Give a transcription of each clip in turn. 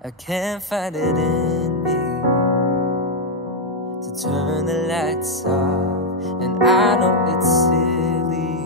I can't find it in me to turn the lights off, and I know it's silly,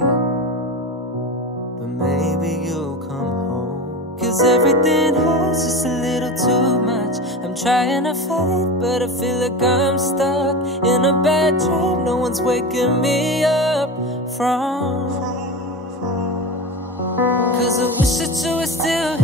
but maybe you'll come home. Cause everything hurts just a little too much. I'm trying to fight, but I feel like I'm stuck in a bad dream. No one's waking me up from. Cause I wish that you were still.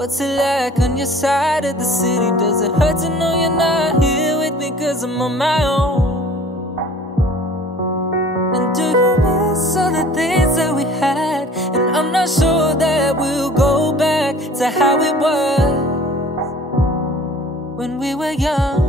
What's it like on your side of the city? Does it hurt to know you're not here with me? Cause I'm on my own. And do you miss all the things that we had? And I'm not sure that we'll go back to how it was when we were young.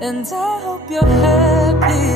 And I hope you're happy.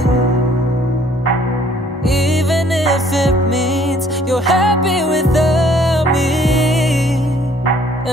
Even if it means you're happy without me.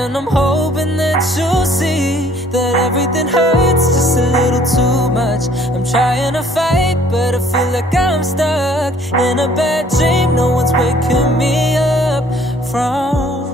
And I'm hoping that you'll see that everything hurts just a little too much. I'm trying to fight, but I feel like I'm stuck in a bad dream. No one's waking me up from.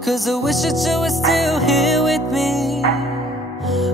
Cause I wish that you were still here with me.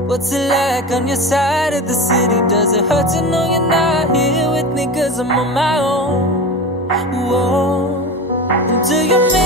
What's it like on your side of the city? Does it hurt to know you're not here with me? Cause I'm on my own. Whoa. Do you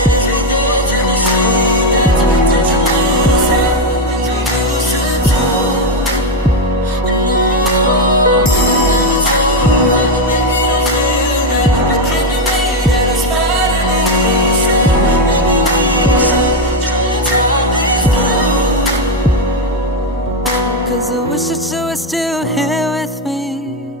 Cause I wish that you were still here with me.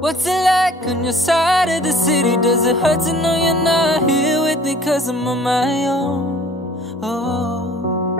What's it like on your side of the city? Does it hurt to know you're not here with me? Cause I'm on my own. Oh,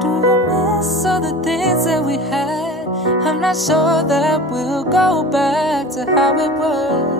do you miss all the things that we had? I'm not sure that we'll go back to how it was